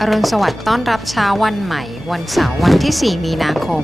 อรุณสวัสดิ์ต้อนรับเช้าวันใหม่ วันเสาร์วันที่ 4 มีนาคม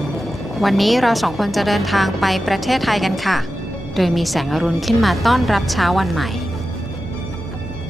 วันนี้เราสองคนจะเดินทางไปประเทศไทยกันค่ะ โดยมีแสงอรุณขึ้นมาต้อนรับเช้าวันใหม่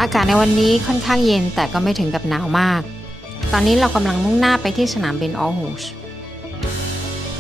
อากาศในวันนี้ค่อนข้างเย็นแต่ก็ไม่ถึงกับหนาวมาก ตอนนี้เรากำลังมุ่งหน้าไปที่สนามบินออฮูช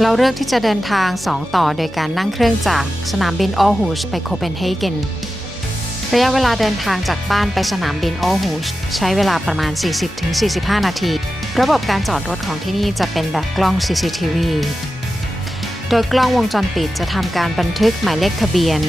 เราเลือกที่จะเดินทาง 2 ต่อโดยการนั่งเครื่องจากสนามบินออฮูชไปโคเปนเฮเกน ระยะเวลาเดินทางจากบ้านไปสนามบินออฮูชใช้เวลาประมาณ 40-45 นาที ระบบการจอดรถของที่นี่จะเป็นแบบกล้อง CCTV โดยกล้องวงจรปิดจะทำการบันทึกหมายเลขทะเบียน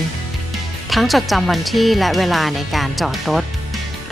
ทั้งจดจำวันที่และเวลาในการจอดรถ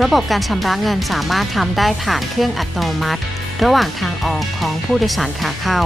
ระบบการชำระเงินสามารถทำได้ผ่านเครื่องอัตโนมัติ ระหว่างทางออกของผู้โดยสารขาเข้า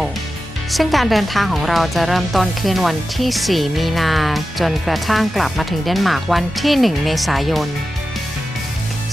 ซึ่งการเดินทางของเราจะเริ่มต้นขึ้นวันที่ 4 มีนา จนกระทั่งกลับมาถึงเดนมาร์กวันที่ 1 เมษายน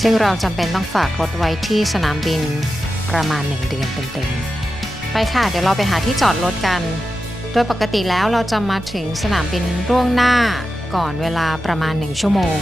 ซึ่งเราจำเป็นต้องฝากรถไว้ที่สนามบินประมาณ 1 เดือนเต็มๆ ไปค่ะ เดี๋ยวเราไปหาที่จอดรถกัน โดยปกติแล้วเราจะมาถึงสนามบินล่วงหน้าก่อนเวลาประมาณ 1 ชั่วโมง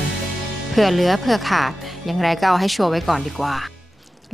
เผื่อเหลือเผื่อขาด อย่างไรก็เอาให้ชัวร์ไว้ก่อนดีกว่า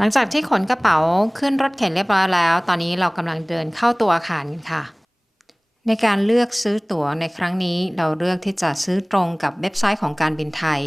หลังจากที่ขนกระเป๋าขึ้นรถเข็นเรียบร้อยแล้ว ตอนนี้เรากำลังเดินเข้าตัวอาคารกันค่ะ ในการเลือกซื้อตั๋วในครั้งนี้เราเลือกที่จะซื้อตรงกับเว็บไซต์ของการบินไทย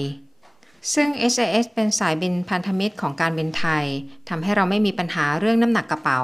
ซึ่ง SAS เป็นสายบินพันธมิตรของการบินไทยทำให้เราไม่มีปัญหาเรื่องน้ำหนักกระเป๋า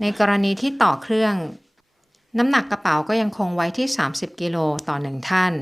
ในกรณีที่ต่อเครื่อง น้ำหนักกระเป๋าก็ยังคงไว้ที่ 30 กิโลต่อหนึ่งท่าน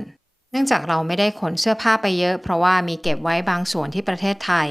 เนื่องจากเราไม่ได้ขนเสื้อผ้าไปเยอะ เพราะว่ามีเก็บไว้บางส่วนที่ประเทศไทย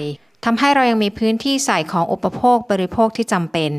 ทำให้เรายังมีพื้นที่ใส่ของอุปโภคบริโภคที่จำเป็น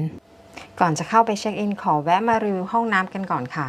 ก่อนจะเข้าไปเช็คอินขอแวะมารีวิวห้องน้ำกันก่อนค่ะ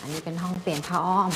อันนี้เป็นห้องเปลี่ยนผ้าอ้อม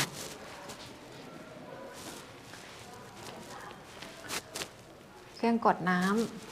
เครื่องกดน้ำ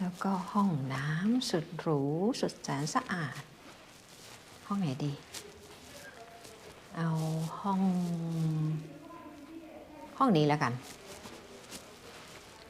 แล้วก็ห้องน้ำสุดหรู สุดแสนสะอาด ห้องไหนดี เอาห้อง ห้องนี้แล้วกัน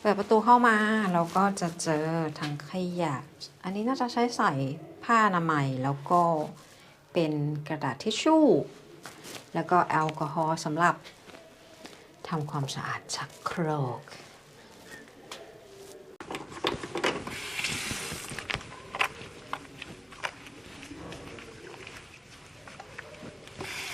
เปิดประตูเข้ามาเราก็จะเจอทางขยะ อันนี้น่าจะใช้ใส่ผ้าอนามัยแล้วก็เป็นกระดาษทิชชู่ แล้วก็แอลกอฮอล์สำหรับทำความสะอาดชักโครก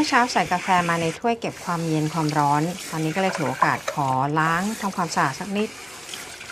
มื่อเช้าใส่กาแฟมาในถ้วยเก็บความเย็นความร้อน ตอนนี้ก็เลยถือโอกาสขอล้างทำความสะอาดสักนิด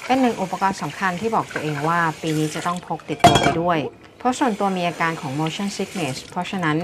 เป็นหนึ่งอุปกรณ์สำคัญที่บอกตัวเองว่า ปีนี้จะต้องพกติดตัวไปด้วย เพราะส่วนตัวมีอาการของ motion sickness เพราะฉะนั้น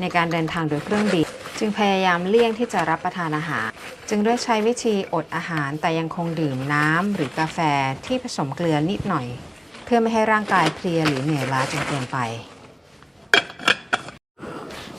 ในการเดินทางโดยเครื่องบินจึงพยายามเลี่ยงที่จะรับประทานอาหาร จึงเลือกใช้วิธีอดอาหารแต่ยังคงดื่มน้ำหรือกาแฟที่ผสมเกลือนิดหน่อย เพื่อไม่ให้ร่างกายเพลียหรือเหนื่อยล้าจนเกินไป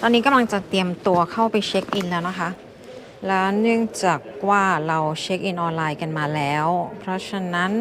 ตอนนี้กำลังจะเตรียมตัวเข้าไปเช็คอินแล้วนะคะ แล้วเนื่องจากว่าเราเช็คอินออนไลน์กันมาแล้ว เพราะฉะนั้น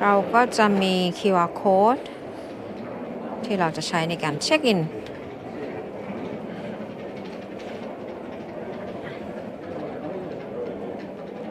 เราก็จะมี QR code ที่เราจะใช้ในการเช็คอิน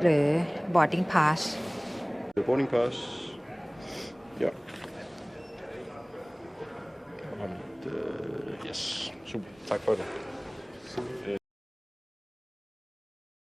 หรือ boarding pass The boarding pass. Super. Tak for det. Øh,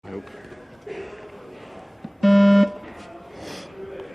Nope.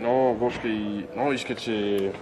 Nå, hvor skal I... Nå, I skal til...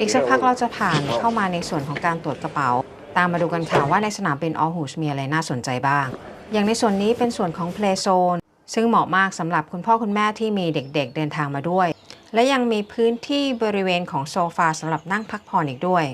อีกสักพักเราจะผ่านเข้ามาในส่วนของการตรวจกระเป๋า ตามมาดูกันค่ะว่าในสนามบินออฮูชมีอะไรน่าสนใจบ้าง อย่างในส่วนนี้เป็นส่วนของ Play Zone ซึ่งเหมาะมากสำหรับคุณพ่อคุณแม่ที่มีเด็กๆเดินทางมาด้วย และยังมีพื้นที่บริเวณของโซฟาสำหรับนั่งพักผ่อนอีกด้วย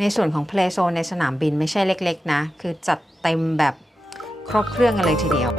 ในส่วนของ Play Zone ในสนามบินไม่ใช่เล็กๆนะ คือจัดเต็มแบบครบเครื่องกันเลยทีเดียว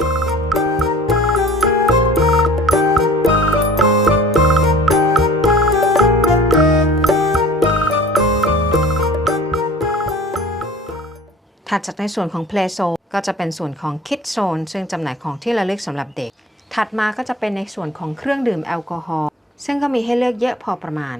ถัดจากในส่วนของ Play Zone ก็จะเป็นส่วนของ Kids Zone ซึ่งจำหน่ายของที่ระลึกสำหรับเด็ก ถัดมาก็จะเป็นในส่วนของเครื่องดื่มแอลกอฮอล์ซึ่งก็มีให้เลือกเยอะพอประมาณ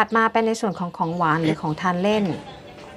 ถัดมาเป็นในส่วนของของหวานหรือของทานเล่น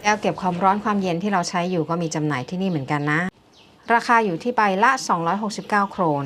แอลเก็บความร้อนความเย็นที่เราใช้อยู่ก็มีจำหน่ายที่นี่เหมือนกันนะ ราคาอยู่ที่ใบละ 269 โครน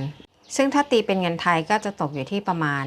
ซึ่งถ้าตีเป็นเงินไทยก็จะตกอยู่ที่ประมาณ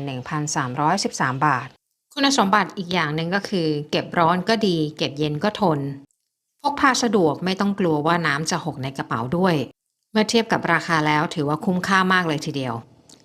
1,313 บาท คุณสมบัติอีกอย่างหนึ่งก็คือ เก็บร้อนก็ดี เก็บเย็นก็ทน พกพาสะดวกไม่ต้องกลัวว่าน้ำจะหกในกระเป๋าด้วย เมื่อเทียบกับราคาแล้วถือว่าคุ้มค่ามากเลยทีเดียว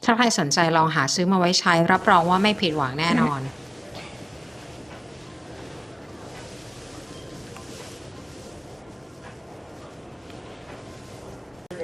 ถ้าใครสนใจลองหาซื้อมาไว้ใช้รับรองว่าไม่ผิดหวังแน่นอน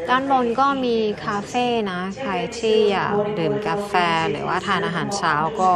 ด้านบนก็มีคาเฟ่นะ ใครที่อยากดื่มกาแฟหรือว่าทานอาหารเช้าก็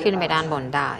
ขึ้นไปด้านบนได้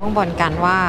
ข้างบนกันว่า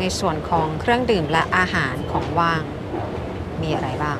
ในส่วนของเครื่องดื่มและอาหารของว่างมีอะไรบ้าง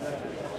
Thank you.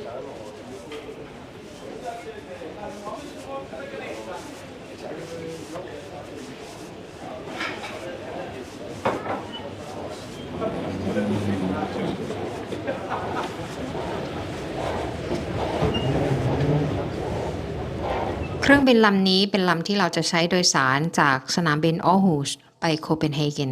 เครื่องบินลำนี้เป็นลำที่เราจะใช้โดยสารจากสนามบินออฮูสไปโคเปนเฮเกน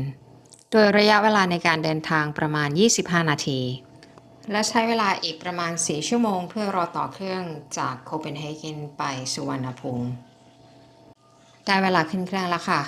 โดยระยะเวลาในการเดินทางประมาณ 25 นาที และใช้เวลาอีกประมาณ 4 ชั่วโมง เพื่อรอต่อเครื่องจากโคเปนเฮเกนไปสุวรรณภูมิ ได้เวลาขึ้นเครื่องแล้วค่ะ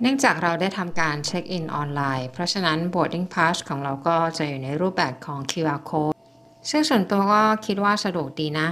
เนื่องจากเราได้ทำการเช็คอินออนไลน์ เพราะฉะนั้น boarding pass ของเราก็จะอยู่ในรูปแบบของ QR code ซึ่งส่วนตัวก็คิดว่าสะดวกดีนะ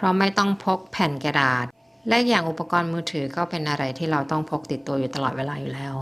เพราะไม่ต้องพกแผ่นกระดาษ และอย่างอุปกรณ์มือถือก็เป็นอะไรที่เราต้องพกติดตัวอยู่ตลอดเวลาอยู่แล้ว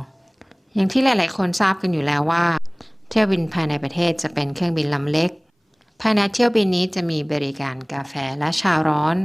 อย่างที่หลาย ๆ คนทราบกันอยู่แล้วว่า เที่ยวบินภายในประเทศจะเป็นเครื่องบินลำเล็ก ภายในเที่ยวบินนี้จะมีบริการกาแฟและชาร้อน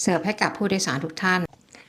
เสิร์ฟให้กับผู้โดยสารทุกท่าน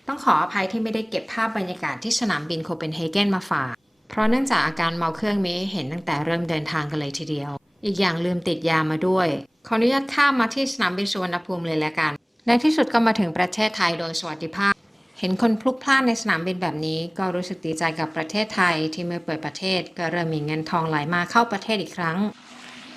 ต้องขออภัยที่ไม่ได้เก็บภาพบรรยากาศที่สนามบินโคเปนเฮเกนมาฝากเพราะเนื่องจากอาการเมาเครื่องมีเห็นตั้งแต่เริ่มเดินทางกันเลยทีเดียว อีกอย่างลืมติดยามาด้วย ขออนุญาตข้ามมาที่สนามบินสุวรรณภูมิเลยแล้วกัน ในที่สุดก็มาถึงประเทศไทยโดยสวัสดิภาพ เห็นคนพลุกพล่านในสนามบินแบบนี้ ก็รู้สึกดีใจกับประเทศไทยที่เมื่อเปิดประเทศ ก็เริ่มมีเงินทองไหลมาเข้าประเทศอีกครั้ง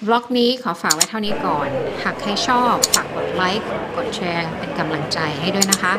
บล็อกนี้ขอฝากไว้เท่านี้ก่อน หากใครชอบฝากกดไลค์ กดแชร์เป็นกำลังใจให้ด้วยนะคะ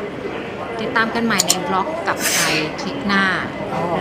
ติดตามกันใหม่ในบล็อกกับใครคลิปหน้า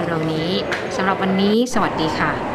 เร็วๆนี้สำหรับวันนี้สวัสดีค่ะ